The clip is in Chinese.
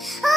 啊！